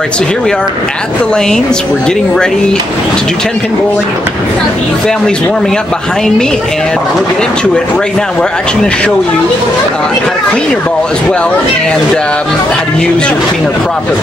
right, so here we are at the lanes. We're getting ready to do 10 pin bowling. Family's warming up behind me, and we'll get into it right now. We're actually going to show you uh, how to clean your ball as well and um, how to use your cleaner properly.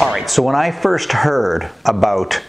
All right, so when I first heard about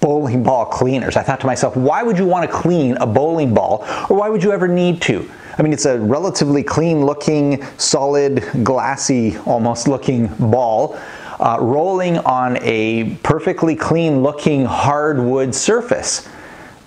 bowling ball cleaners, I thought to myself, why would you want to clean a bowling ball, or why would you ever need to? I mean, it's a relatively clean looking, solid, glassy almost looking ball uh, rolling on a perfectly clean looking hardwood surface.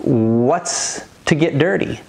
What's to get dirty?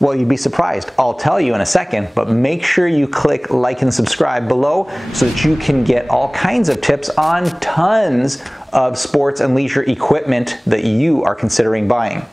Well, you'd be surprised. I'll tell you in a second, but make sure you click like and subscribe below so that you can get all kinds of tips on tons of sports and leisure equipment that you are considering buying.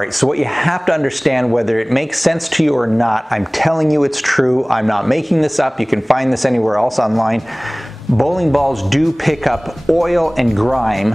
Right, so what you have to understand, whether it makes sense to you or not, I'm telling you it's true. I'm not making this up. You can find this anywhere else online. Bowling balls do pick up oil and grime,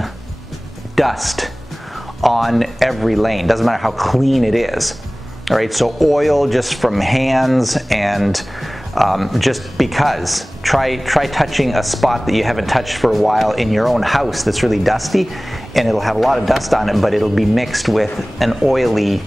dust on every lane. Doesn't matter how clean it is. All right, so oil just from hands and um, just because. Try, try touching a spot that you haven't touched for a while in your own house that's really dusty and it'll have a lot of dust on it, but it'll be mixed with an oily,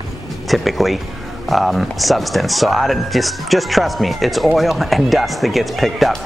typically, um, substance. So I just, just trust me, it's oil and dust that gets picked up.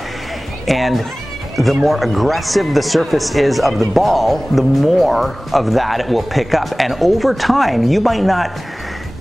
And the more aggressive the surface is of the ball, the more of that it will pick up. And over time, you might not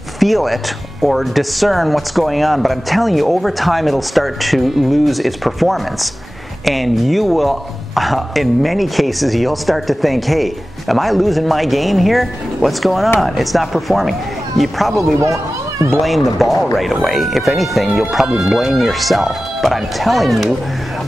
feel it or discern what's going on, but I'm telling you, over time it'll start to lose its performance. And you will, uh, in many cases, you'll start to think, hey, am I losing my game here? What's going on? It's not performing. You probably won't blame the ball right away. If anything, you'll probably blame yourself. But I'm telling you,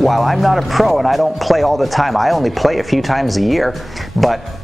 while I'm not a pro and I don't play all the time, I only play a few times a year, but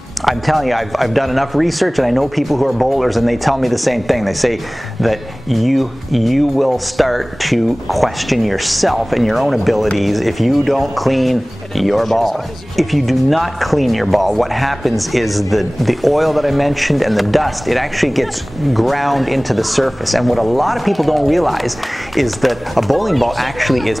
I'm telling you, I've, I've done enough research and I know people who are bowlers and they tell me the same thing. They say that you, you will start to question yourself and your own abilities if you don't clean your ball. If you do not clean your ball, what happens is the, the oil that I mentioned and the dust, it actually gets ground into the surface. And what a lot of people don't realize is that a bowling ball actually is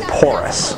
porous,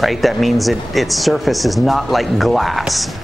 right? That means it, its surface is not like glass.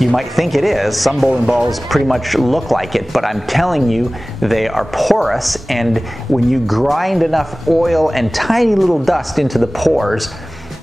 You might think it is. Some bowling balls pretty much look like it, but I'm telling you, they are porous, and when you grind enough oil and tiny little dust into the pores,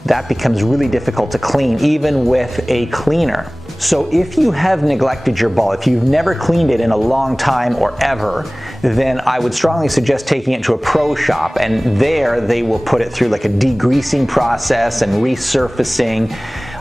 that becomes really difficult to clean, even with a cleaner. So if you have neglected your ball, if you've never cleaned it in a long time or ever, then I would strongly suggest taking it to a pro shop and there they will put it through like a degreasing process and resurfacing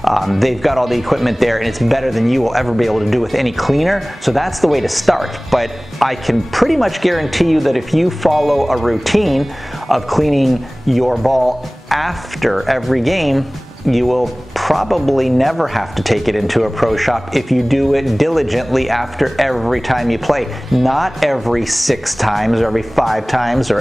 um, they've got all the equipment there and it's better than you will ever be able to do with any cleaner. So that's the way to start. But I can pretty much guarantee you that if you follow a routine of cleaning your ball after every game, you will probably never have to take it into a pro shop if you do it diligently after every time you play. Not every six times or every five times or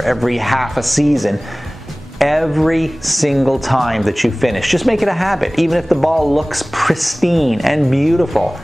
every half a season every single time that you finish. Just make it a habit, even if the ball looks pristine and beautiful.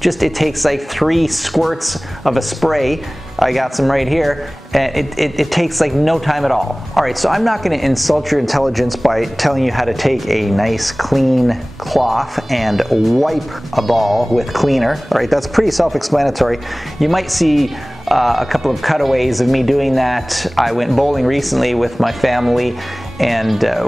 Just it takes like three squirts of a spray. I got some right here, and it, it, it takes like no time at all. All right, so I'm not gonna insult your intelligence by telling you how to take a nice clean cloth and wipe a ball with cleaner. All right, that's pretty self-explanatory. You might see uh, a couple of cutaways of me doing that. I went bowling recently with my family and uh,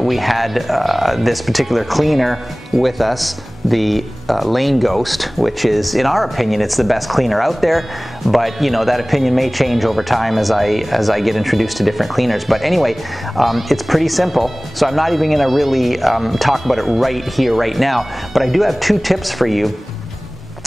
we had uh, this particular cleaner with us, the uh, Lane Ghost, which is, in our opinion, it's the best cleaner out there. But you know that opinion may change over time as I as I get introduced to different cleaners. But anyway, um, it's pretty simple. So I'm not even going to really um, talk about it right here, right now. But I do have two tips for you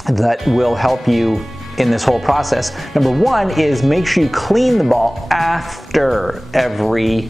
that will help you in this whole process. Number one is make sure you clean the ball after every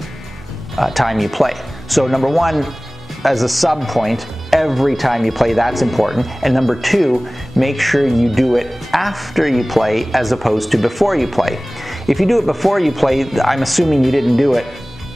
uh, time you play. So number one, as a sub point, every time you play, that's important. And number two, make sure you do it after you play as opposed to before you play. If you do it before you play, I'm assuming you didn't do it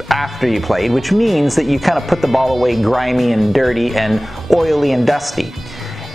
after you played, which means that you kind of put the ball away grimy and dirty and oily and dusty.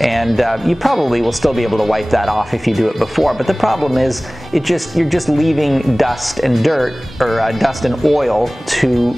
And uh, you probably will still be able to wipe that off if you do it before. But the problem is it just you're just leaving dust and dirt or uh, dust and oil to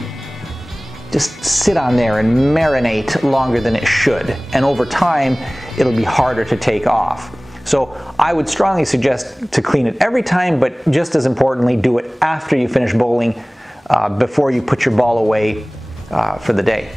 just sit on there and marinate longer than it should. And over time it'll be harder to take off. So I would strongly suggest to clean it every time but just as importantly do it after you finish bowling uh, before you put your ball away uh, for the day.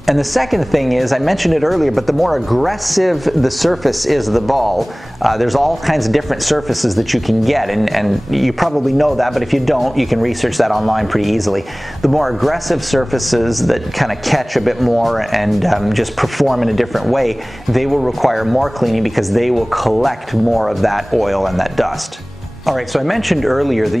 And the second thing is, I mentioned it earlier, but the more aggressive the surface is the ball, uh, there's all kinds of different surfaces that you can get, and, and you probably know that, but if you don't, you can research that online pretty easily. The more aggressive surfaces that kind of catch a bit more and um, just perform in a different way, they will require more cleaning because they will collect more of that oil and that dust. All right, so I mentioned earlier that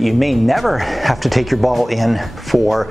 you may never have to take your ball in for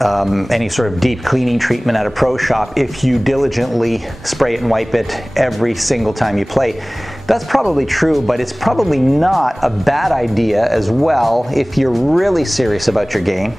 um, any sort of deep cleaning treatment at a pro shop if you diligently spray it and wipe it every single time you play. That's probably true, but it's probably not a bad idea as well if you're really serious about your game.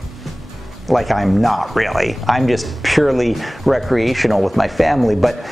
Like I'm not really. I'm just purely recreational with my family, but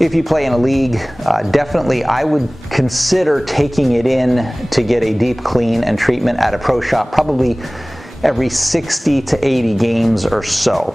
if you play in a league, uh, definitely I would consider taking it in to get a deep clean and treatment at a pro shop, probably every 60 to 80 games or so.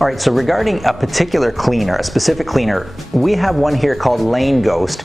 All right, so regarding a particular cleaner, a specific cleaner, we have one here called Lane Ghost.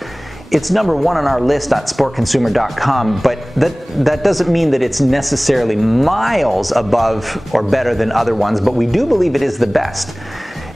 It's number one on our list at sportconsumer.com, but that, that doesn't mean that it's necessarily miles above or better than other ones, but we do believe it is the best.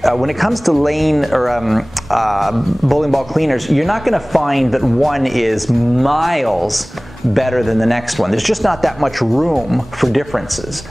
Uh, when it comes to lane or um, uh, bowling ball cleaners, you're not going to find that one is miles better than the next one. There's just not that much room for differences,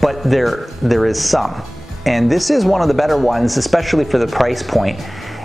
but there, there is some. And this is one of the better ones, especially for the price point.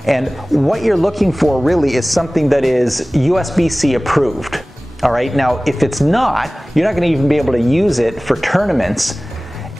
And what you're looking for really is something that is USBC approved. All right, now if it's not, you're not going to even be able to use it for tournaments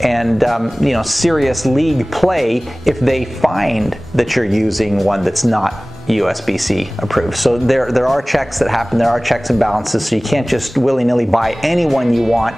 and um, you know serious league play if they find that you're using one that's not USBC approved. So there, there are checks that happen, there are checks and balances, so you can't just willy-nilly buy any one you want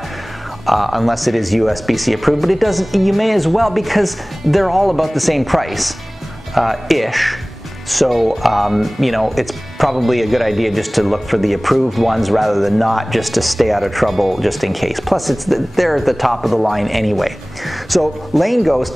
uh, unless it is USBC approved, but it doesn't, you may as well because they're all about the same price, uh, ish. So, um, you know, it's probably a good idea just to look for the approved ones rather than not just to stay out of trouble just in case. Plus, it's the, they're at the top of the line anyway. So, Lane Ghost,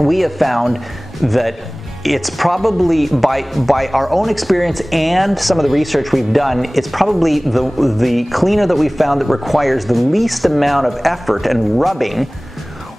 we have found that it's probably by by our own experience and some of the research we've done it's probably the the cleaner that we found that requires the least amount of effort and rubbing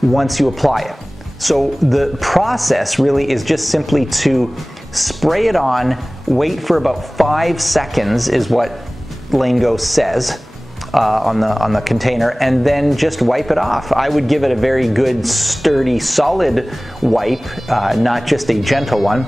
once you apply it so the process really is just simply to spray it on wait for about five seconds is what Lane Ghost says uh, on the on the container and then just wipe it off. I would give it a very good sturdy solid wipe, uh, not just a gentle one.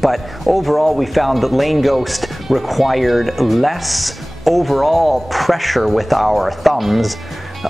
But overall we found that Lane Ghost required less overall pressure with our thumbs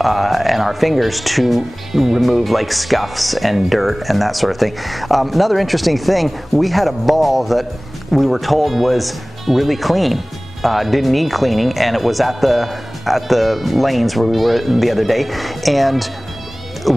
uh, and our fingers to remove like scuffs and dirt and that sort of thing. Um, another interesting thing, we had a ball that we were told was really clean, uh, didn't need cleaning, and it was at the at the lanes where we were the other day, and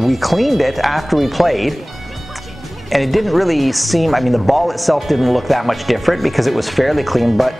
we cleaned it after we played. And it didn't really seem, I mean, the ball itself didn't look that much different because it was fairly clean, but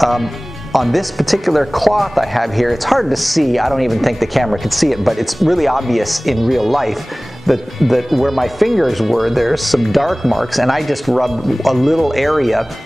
um, on this particular cloth I have here, it's hard to see. I don't even think the camera could see it, but it's really obvious in real life that, that where my fingers were, there's some dark marks, and I just rubbed a little area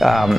um,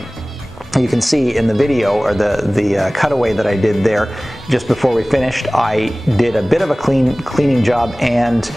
you can see in the video or the, the uh, cutaway that I did there just before we finished, I did a bit of a clean cleaning job and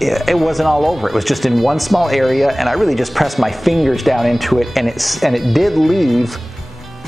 it, it wasn't all over. It was just in one small area and I really just pressed my fingers down into it and, it's, and it did leave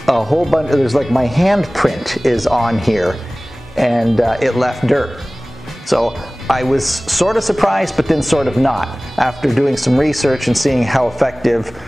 a whole bunch, there's like my handprint is on here and uh, it left dirt. So I was sort of surprised, but then sort of not. After doing some research and seeing how effective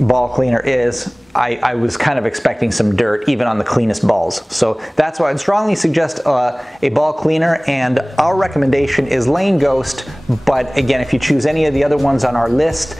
ball cleaner is, I, I, was kind of expecting some dirt even on the cleanest balls. So that's why I'd strongly suggest uh, a ball cleaner and our recommendation is Lane Ghost, but again, if you choose any of the other ones on our list,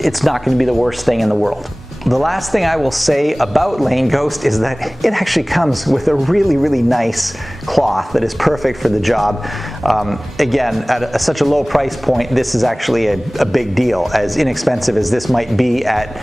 it's not going to be the worst thing in the world. The last thing I will say about Lane Ghost is that it actually comes with a really, really nice cloth that is perfect for the job. Um, again, at a, such a low price point, this is actually a, a big deal. As inexpensive as this might be at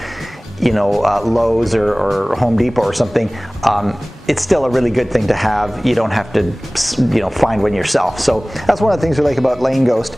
you know, uh, Lowe's or, or, Home Depot or something, um, it's still a really good thing to have. You don't have to, you know, find one yourself. So that's one of the things we like about Lane Ghost.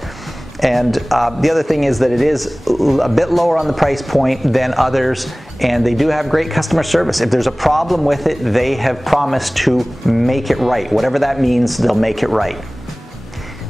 And uh, the other thing is that it is a bit lower on the price point than others, and they do have great customer service. If there's a problem with it, they have promised to make it right. Whatever that means, they'll make it right.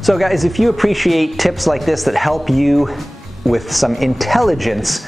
So guys, if you appreciate tips like this that help you with some intelligence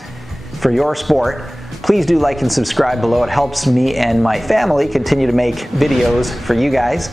for your sport, please do like and subscribe below. It helps me and my family continue to make videos for you guys.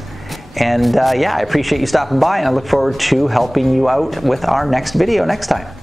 And uh, yeah, I appreciate you stopping by and I look forward to helping you out with our next video next time.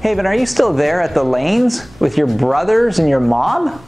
Haven, are you still there at the lanes with your brothers and your mom?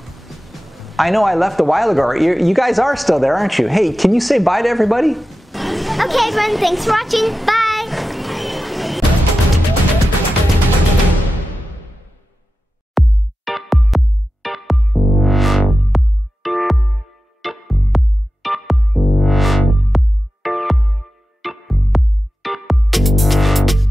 I know I left a while ago. You guys are still there, aren't you? Hey, can you say bye to everybody? Okay, everyone, thanks for watching. Bye.